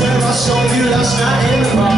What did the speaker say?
Where I saw you last night in the bar.